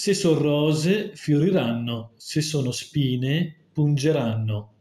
Se sono rose, fioriranno, se sono spine, pungeranno.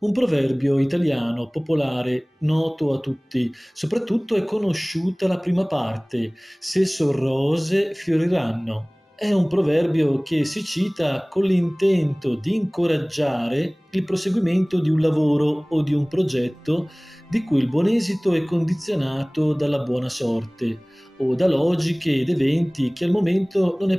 Un proverbio italiano popolare noto a tutti, soprattutto è conosciuta la prima parte, se sono rose, fioriranno. È un proverbio che si cita con l'intento di incoraggiare il proseguimento di un lavoro o di un progetto di cui il buon esito è condizionato dalla buona sorte o da logiche ed eventi che al momento non è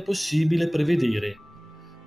possibile prevedere.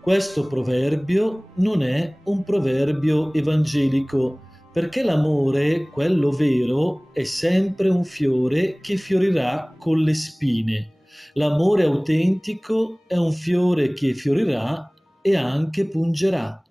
Questo proverbio non è un proverbio evangelico, perché l'amore, quello vero, è sempre un fiore che fiorirà con le spine L'amore autentico è un fiore che fiorirà e anche pungerà.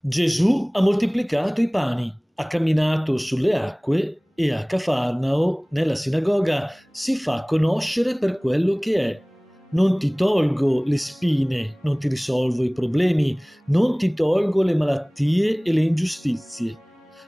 Gesù ha moltiplicato i pani, ha camminato sulle acque e a Cafarnao, nella sinagoga, si fa conoscere per quello che è non ti tolgo le spine, non ti risolvo i problemi, non ti tolgo le malattie e le ingiustizie.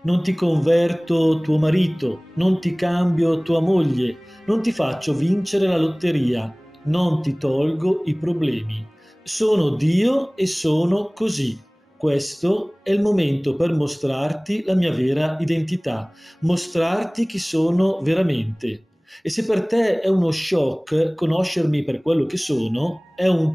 Non ti converto tuo marito, non ti cambio tua moglie, non ti faccio vincere la lotteria, non ti tolgo i problemi. Sono Dio e sono così. Questo è il momento per mostrarti la mia vera identità, mostrarti chi sono veramente. E se per te è uno shock conoscermi per quello che sono, è un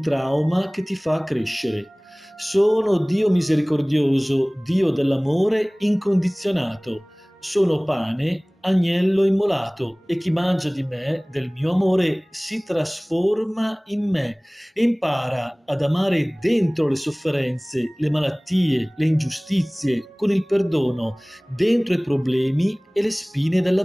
trauma che ti fa crescere. Sono Dio misericordioso, Dio dell'amore incondizionato. Sono pane, agnello immolato, e chi mangia di me, del mio amore, si trasforma in me e impara ad amare dentro le sofferenze, le malattie, le ingiustizie, con il perdono, dentro i problemi e le spine della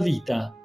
vita.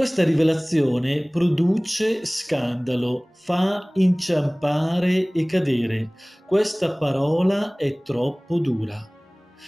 Questa rivelazione produce scandalo, fa inciampare e cadere. Questa parola è troppo dura.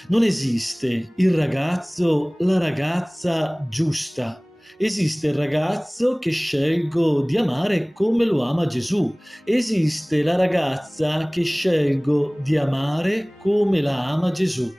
Non esiste il ragazzo, la ragazza giusta. Esiste il ragazzo che scelgo di amare come lo ama Gesù. Esiste la ragazza che scelgo di amare come la ama Gesù.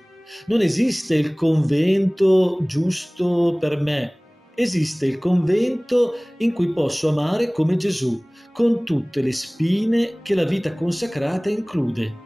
Non esiste il convento giusto per me esiste il convento in cui posso amare come Gesù, con tutte le spine che la vita consacrata include.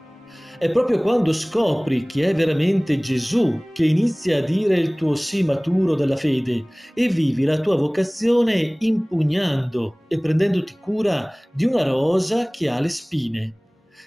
È proprio quando scopri chi è veramente Gesù che inizi a dire il tuo sì maturo della fede e vivi la tua vocazione impugnando e prendendoti cura di una rosa che ha le spine.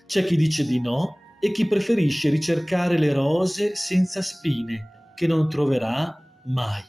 C'è chi dice di no e chi preferisce ricercare le rose senza spine, che non troverà mai.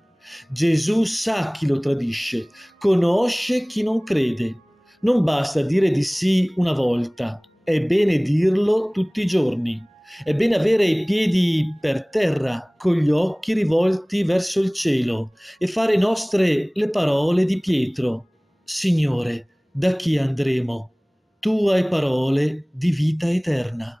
Gesù sa chi lo tradisce, conosce chi non crede. Non basta dire di sì una volta, è bene dirlo tutti i giorni. È bene avere i piedi per terra, con gli occhi rivolti verso il cielo e fare nostre le parole di Pietro. Signore, da chi andremo? Tu hai parole di vita eterna.